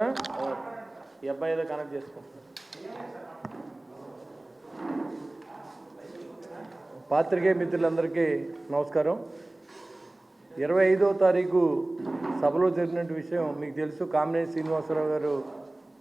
ఈ అబ్బాయి ఏదో కనెక్ట్ చేసుకో. పాత్రికేయ మిత్రులందరికీ నమస్కారం. ఇరవై ఐదో తారీఖు సభలో జరిగిన విషయం మీకు తెలుసు. కామినేని శ్రీనివాసరావు గారు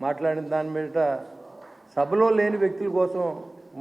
మాట్లాడిన దాని మీద సభలో లేని వ్యక్తుల కోసం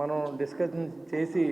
మనం డిస్కషన్ చేసి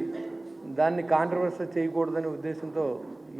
దాన్ని కాంట్రవర్సీ చేయకూడదనే ఉద్దేశంతో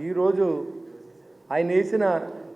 ఈరోజు ఆయన వేసిన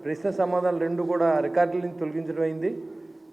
ప్రశ్న సమాధానాలు రెండు కూడా రికార్డుల నుంచి తొలగించడం అయింది.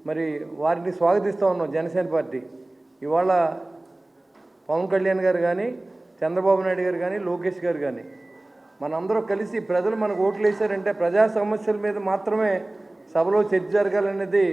మరి వారిని స్వాగతిస్తూ ఉన్నాం జనసేన పార్టీ. ఇవాళ పవన్ కళ్యాణ్ గారు కానీ చంద్రబాబు నాయుడు గారు కానీ లోకేష్ గారు కానీ మనందరూ కలిసి ప్రజలు మనకు ఓట్లు వేశారంటే ప్రజా సమస్యల మీద మాత్రమే సభలో చర్చ జరగాలనేది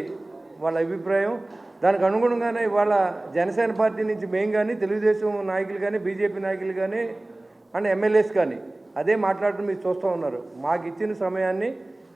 వాళ్ళ అభిప్రాయం. దానికి అనుగుణంగానే ఇవాళ జనసేన పార్టీ నుంచి మేము కానీ తెలుగుదేశం నాయకులు కానీ బీజేపీ నాయకులు కానీ అండ్ ఎమ్మెల్యేస్ కానీ అదే మాట్లాడటం మీరు చూస్తూ ఉన్నారు. మాకు ఇచ్చిన సమయాన్ని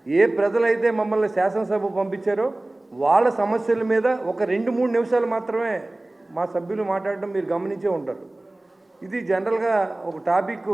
ఏ ప్రజలైతే మమ్మల్ని శాసనసభ పంపించారో వాళ్ళ సమస్యల మీద ఒక రెండు మూడు నిమిషాలు మాత్రమే మా సభ్యులు మాట్లాడటం మీరు గమనించే ఉంటారు. ఇది జనరల్గా ఒక టాపిక్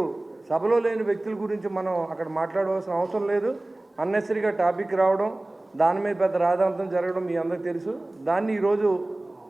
సభలో లేని వ్యక్తుల గురించి మనం అక్కడ మాట్లాడవలసిన అవసరం లేదు. అన్నెసరిగా టాపిక్ రావడం దాని మీద పెద్ద రాధాంతం జరగడం మీ అందరికీ తెలుసు. దాన్ని ఈరోజు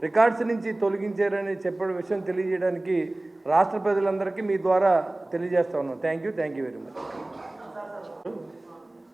రికార్డ్స్ నుంచి తొలగించారని చెప్పే విషయం తెలియజేయడానికి రాష్ట్ర ప్రజలందరికీ మీ ద్వారా తెలియజేస్తా ఉన్నాం. Thank you thank you very much.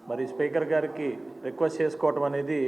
మరి స్పీకర్ గారికి రిక్వెస్ట్ చేసుకోవటం అనేది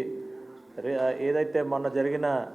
రి- ఏదైతే మొన్న జరిగిన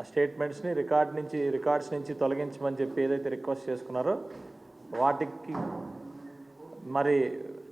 స్టేట్మెంట్స్ని రికార్డ్ నుంచి రికార్డ్స్ నుంచి తొలగించమని చెప్పి ఏదైతే రిక్వెస్ట్ చేసుకున్నారో వాటికి మరి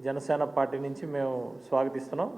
జనసేన పార్టీ నుంచి మేము స్వాగతిస్తున్నాం.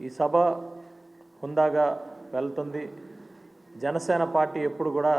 ఈ సభ హుందాగా వెళ్తుంది. జనసేన పార్టీ ఎప్పుడు కూడా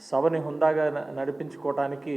సభని హుందాగా న- నడిపించుకోవటానికి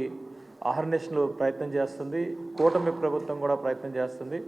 ఆహర్నేషన్లు ప్రయత్నం చేస్తుంది. కూటమి ప్రభుత్వం కూడా ప్రయత్నం చేస్తుంది.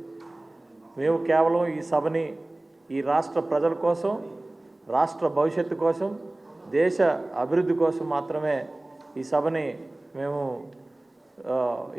మేము కేవలం ఈ సభని ఈ రాష్ట్ర ప్రజల కోసం రాష్ట్ర భవిష్యత్తు కోసం దేశ అభివృద్ధి కోసం మాత్రమే ఈ సభని మేము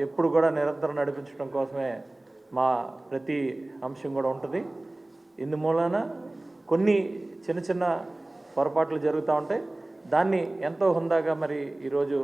ఎప్పుడు కూడా నిరంతరం నడిపించడం కోసమే మా ప్రతి అంశం కూడా ఉంటుంది. ఇందుమూలన కొన్ని చిన్న చిన్న పొరపాట్లు జరుగుతూ ఉంటాయి. దాన్ని ఎంతో హుందాగా మరి ఈరోజు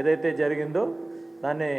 ఏదైతే జరిగిందో దాన్ని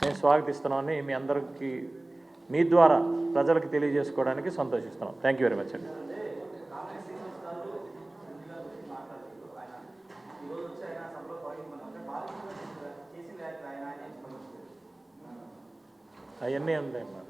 మేము స్వాగతిస్తున్నామని మీ అందరికీ మీ ద్వారా ప్రజలకు తెలియజేసుకోవడానికి సంతోషిస్తున్నాం థ్యాంక్ యూ వెరీ మచ్ అండి. అవన్నీ ఉన్నాయి అమ్మా.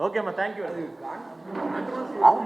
ఓకే అమ్మా థ్యాంక్ యూ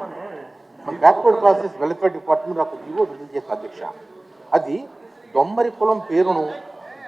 మన బ్యాక్వర్డ్ క్లాసెస్ వెల్ఫేర్ డిపార్ట్మెంట్ ఒక జీవో విడుదల చేసిన అధ్యక్ష. అది దొమ్మరి కులం పేరును